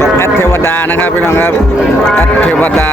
กับแอดเทวดานะครับพี่น้องครับแอดเทวดา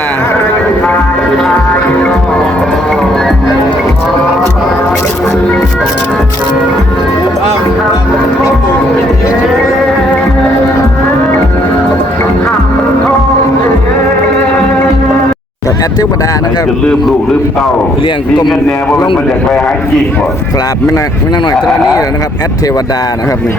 กับแอดเทวดานะครับจะลืมลูกลืมเต้าเลี้ยงมีกลมเงินแน่ว่ามันอยากไปหาจิกหมดกราบไม่นานไม่นานหน่อยเท่านี้แล้วนะครับแอดเทวดานะครับนี่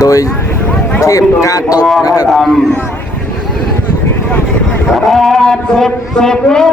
โดย เทพกาตกนะครับแปดสิบสิบวิ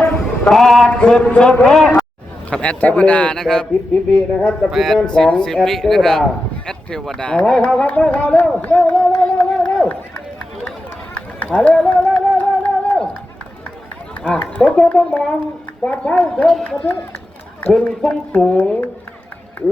แปดสิบสิบวิครับแอดเทวดานะครับสิบสิบวินะครับกับแปทีมดงานขสิอบงสิบแอดวิเทวนะครัดาบแอดเทวดาเอาไว้ครับครับเร็วครับเร็วเร็วเร็วเร็วเร็วเร็วเร็วเอาเร็วเร็วเร็วเร็วเร็วเร็วเร็วอะตัวตัวต้องมองปลอดภัยเชิญกระทึขึ้นสูงสูง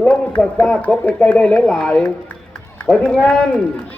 ลงสักซากกใกล้ๆได้หลายๆ ไปที่งาน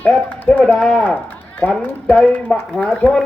แอดเทวดาขวัญใจมหาชน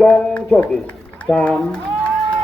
จงโชคดีสาม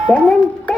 สองหนึ่งไป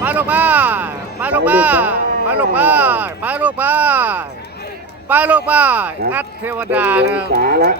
มาลงมามาลงมามาลงมามาลงมามาลงมาแอดเทวดานะครับ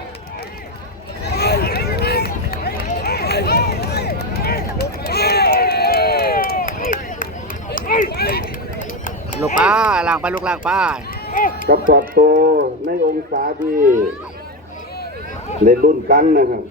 สา ละลูกป้าล่างไปลูกล่างป้ากับปอดโตในองศาที่เล่นรุ่นกันนะครับ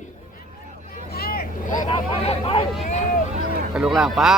ไปลูกล่างป้า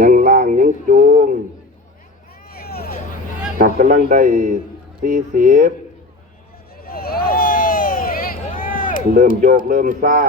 ยังล่างยังจูงครับกำลังได้สี่สิบเริ่มโยกเริ่มซ่า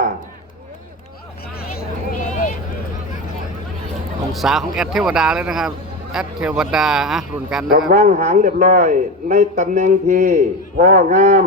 องศาของแอดเทวดาเลยนะครับ แอดเทวดาอะรุ่นกันนะกับครับว่างหางเรียบร้อย ในตำแหน่งที่พ่องาม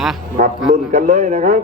อะขับรุ่นกันเลยนะครับ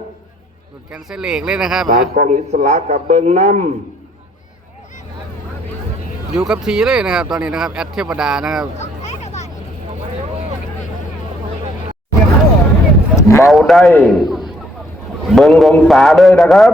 รุ่นกันเส้นเหล็กเลยนะครับตาอะกองอิสระกับเบิงน้อยู่กับทีเลยนะครับ ตอนนี้นะครับแอดเทวดานะครับำเบาได้ เบิงองศาเลยนะครับ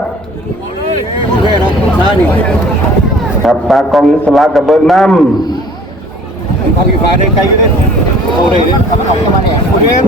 ครับตากองอิสระกับเบิงน้ำ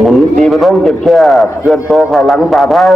หมุนตีไปร่องเจ็บแคบเคลื่อนโตเข้าหลังป่าเท่า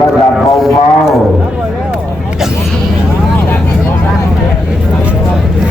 ระดับเบาๆ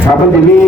ครับมันจะมี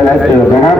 ไปได้เติบนะครับ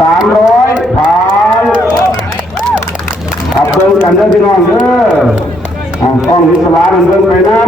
สามร้อยผ่านขับเบิ้งกันเด้อพี่น้องเด้ออะกล้องวิศวะมันเบิ้งไปน้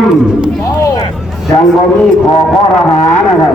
ำยังบ่มีขอข้อรหานะครับ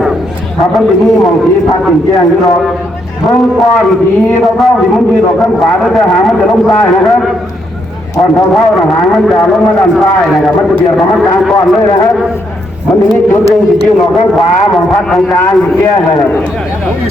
ครับมันจะมีหมองสีพัดจิงแจ้งอยู่ดอกเบิ้งก้อนสีเราเท่าที่มันมีดอกข้างขวาแล้วแต่หางมันจะลงใต้นะครับก้อนเท่าๆนะหางมันจะลงมาด้านใต้นะครับ มันจะเบียดกับมันกลางก้อนเลยนะครับ มันมีจุดหนึ่งที่ยืนออกข้างขวาบางพัดทางกลางอยู่แก่นะครับ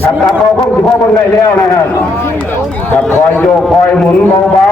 กับตาพอคงสิพ่อมันได้แล้วนะครับขับคอยโยกคอยหมุนเบา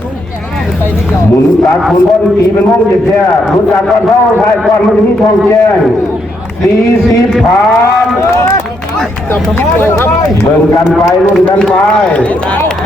ๆหมุนตากหมุนบนสีเป็นวงเจ็ดแค่รู้จักก้อนเท่าท้ายก้อนมันจะมีทองแจ้งสี่สิบ ผ่นเบิ่งกันไปรุ่นกันไป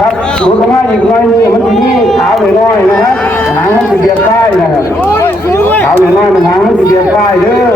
ครับรู้กันมาอีกหน่อยนี่มันมีขาวหน่อยนะครับหางมันจะเบียดได้นะครับขาวน้อยมันหางมันจะเบียดป้ายเด้อ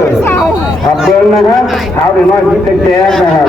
ขับเบิ้งนะครับขาวน้อยพิจแจ๊กนะครับ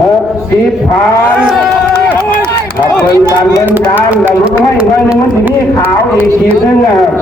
หกสิบพันขับเบิ้งการเบิ้งการดังรถไม่หน่อยหนึงมันจะมีขาวอีกขีดนึงนะครับ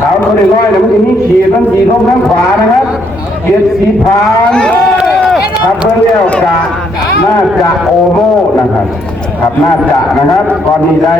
ขาวตัวน้อยๆเนี่ยมันจะมีขีดมันขีดลงข้างขวานะครับเจ็ดสิบพัน ขับเบิ้งแล้วกะน่าจะโอโมนะครับขับน่าจะนะครับก่อนนี้ได้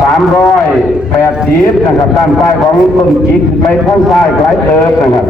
สามร้อยแปดสิบนะครับด้านใต้ของต้นจิกไปข้างซ้ไกลเติบนะครับ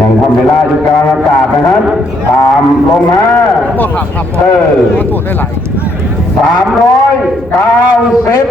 ยังทำเวลาอยู่กลางอากาศนะครับตามลงมาเออสามร้อยเก้าสิบ